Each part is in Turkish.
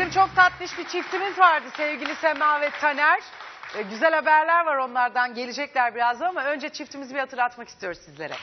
Bizim çok tatlış bir çiftimiz vardı sevgili Sema ve Taner. Ee, güzel haberler var onlardan gelecekler birazdan ama önce çiftimizi bir hatırlatmak istiyoruz sizlere.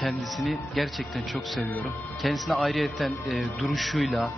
Kendisini gerçekten çok seviyorum. Kendisine ayrıyeten e, duruşuyla,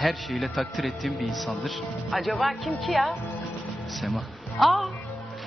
her şeyle takdir ettiğim bir insandır. Acaba kim ki ya? Sema. Aa,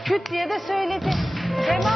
küt diye de söyledi. Sema.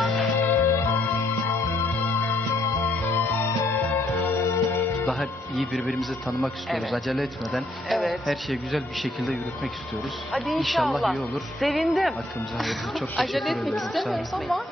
Daha iyi birbirimizi tanımak istiyoruz. Evet. Acele etmeden Evet. her şeyi güzel bir şekilde yürütmek istiyoruz. Hadi inşallah. iyi olur. Sevindim. Hakkımıza hayırlı. Çok teşekkür Acele etmek. Sağ olun. istemiyoruz ama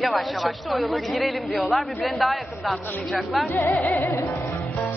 Yavaş yavaş da o yola bir girelim diyorlar. Birbirlerini daha yakından tanıyacaklar.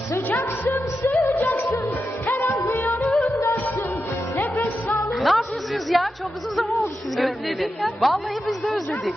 Sıcaksın sıcaksın her an yanımdasın nefes alır. Ne yapıyorsunuz ya? Çok uzun zaman oldu siz görmeyeli. Vallahi biz de özledik.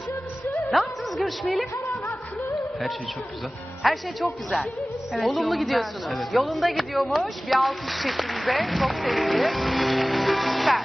Ne yaptınız görüşmeyeli? Her şey çok güzel. Her şey çok güzel. Evet, Olumlu yolunda gidiyorsunuz. şey. Evet. Yolunda gidiyormuş. Bir alkış çiftimize. Çok sevindim. Süper.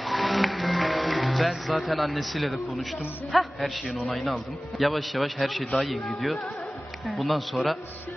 Ben zaten annesiyle de konuştum. Hah. Her şeyin onayını aldım. Yavaş yavaş her şey daha iyi gidiyor. Bundan sonra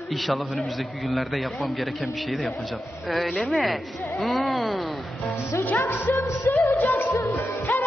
inşallah önümüzdeki günlerde yapmam gereken bir şeyi de yapacağım. Öyle mi? Hmm. Sıcaksın sıcaksın her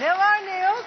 Ne var ne yok?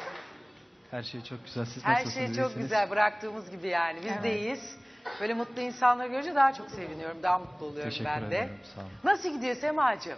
Her şey çok güzel. Siz Her nasılsınız? şey çok iyisiniz? güzel. Bıraktığımız gibi yani. Biz de iyiyiz. Böyle mutlu insanları görünce daha çok seviniyorum. Daha mutlu oluyorum Teşekkür ben de. ederim, sağ olun. Nasıl gidiyor Semacığım?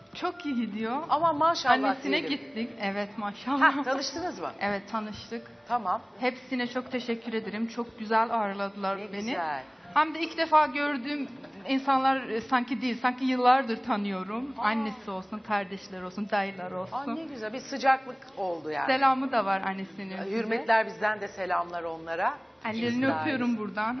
çok iyi gidiyor. Ama maşallah Annesine diyelim. gittik. Evet maşallah. Hah, tanıştınız mı? Evet tanıştık. Tamam. Hepsine çok teşekkür ederim. Çok güzel ağırladılar Ne beni. güzel. Hem de ilk defa gördüğüm insanlar e, sanki değil, sanki yıllardır tanıyorum. Annesi olsun, kardeşler olsun, dayılar Aa, olsun. ne güzel bir sıcaklık oldu yani. Selamı da var annesinin. size. Hürmetler bizden de selamlar onlara. Ellerini Bizler. öpüyorum buradan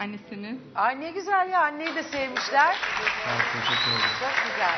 annesinin. Ay ne güzel ya anneyi de sevmişler. Sağ teşekkür ederim. Çok güzel.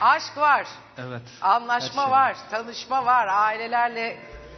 Aşk var, Evet. anlaşma Her şey var, tanışma var. Ailelerle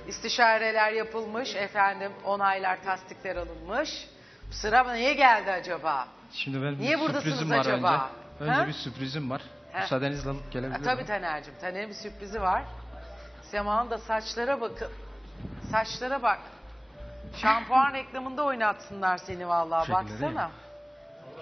istişareler yapılmış. Efendim onaylar, tasdikler alınmış. Sıra mı niye geldi acaba? Şimdi benim Niye buradasınız var acaba? önce. Önce Ha? bir sürprizim var. Ha. Müsaadenizle alıp gelebilir miyim? tabii Taner'cim. Taner'in bir sürprizi var. Sema'nın da saçlara bakın. Saçlara bak. Şampuan reklamında oynatsınlar seni vallahi. Teşekkür ederim. Baksana.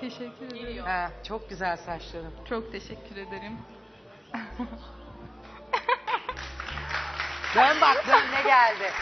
Teşekkür ederim. He, çok güzel saçların. Çok teşekkür ederim. Dön bak dön ne geldi.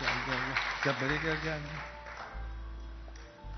Gel gel gel. Gel böyle gel gel.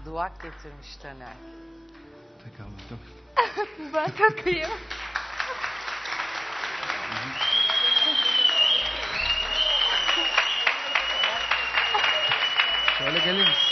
Duvak getirmiş Taner. Takalım dur. Ben takayım. Şöyle gelir misin?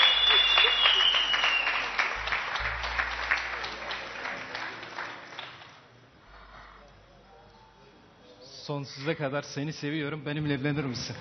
Sonsuza kadar seni seviyorum. Benimle evlenir misin?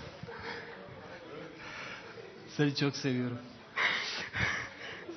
Seni çok seviyorum.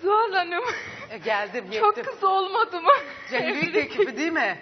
Zuhal Hanım. E, geldim Çok yettim. kısa olmadı mı? Evlilik teklifi değil mi?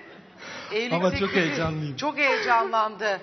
Evlilik Ama çok heyecanlıyım. Çok heyecanlandı.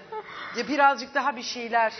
Ya birazcık daha bir şeyler.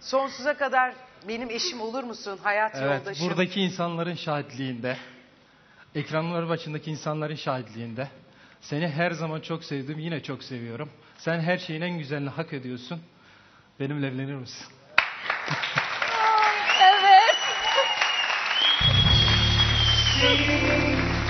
Sonsuza kadar benim eşim olur musun? Hayat Evet, yoldaşım. buradaki insanların şahitliğinde, ekranlar başındaki insanların şahitliğinde seni her zaman çok sevdim, yine çok seviyorum. Sen her şeyin en güzelini hak ediyorsun. Benimle evlenir misin? Evet.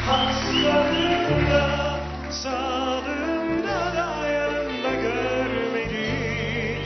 Haslarında, sağlığında da yanında görmedim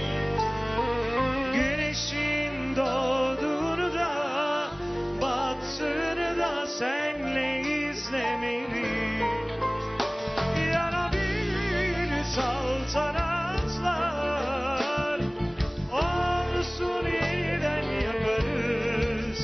Güneşin doğduğunu da, battığını da senle izlemedim saltanatlar olsun yeniden yaparız.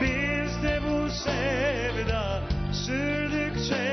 Biz de bu sevda sürdükçe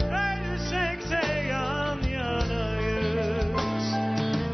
ölsek de yan yanayız.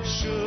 Şu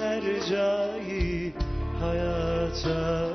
hercai hayata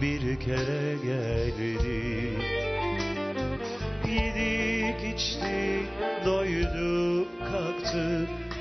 bir kere gelir.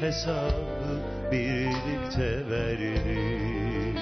hesabı birlikte verdik.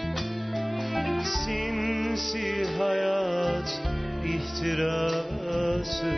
Sinsi hayat ihtirası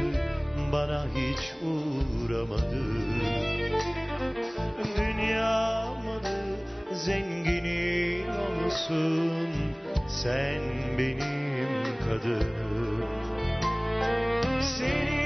bana hiç uğramadı. Dünya Dünyamın zengini olsun sen benim kadınım. Seni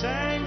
Sein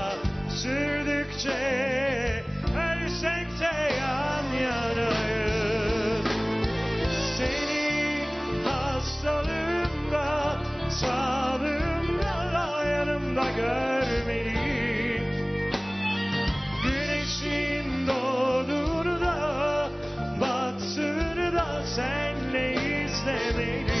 Thursday, baby.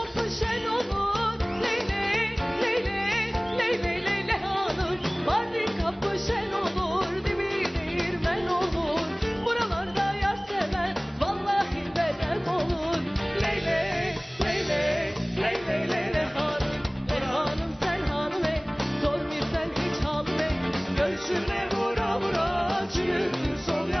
so Sonia.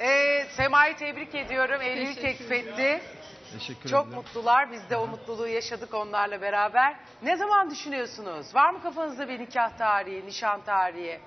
e, Sema'yı tebrik ediyorum. Evlilik teklif etti. Teşekkür Çok ederim. mutlular. Biz de o mutluluğu yaşadık onlarla beraber. Ne zaman düşünüyorsunuz? Var mı kafanızda bir nikah tarihi, nişan tarihi?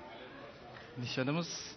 Nişanımız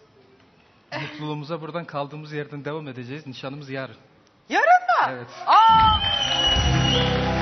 mutluluğumuza buradan kaldığımız yerden devam edeceğiz. Nişanımız yarın. Yarın mı? Evet. Aa!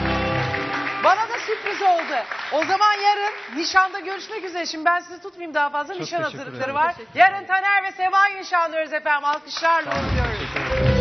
Sürpriz oldu. O zaman yarın nişanda görüşmek üzere. Şimdi ben sizi tutmayayım daha fazla. Çok Nişan hazırlıkları var. Yarın Taner ve Seva'yı nişanlıyoruz efendim. Alkışlarla uğurluyoruz.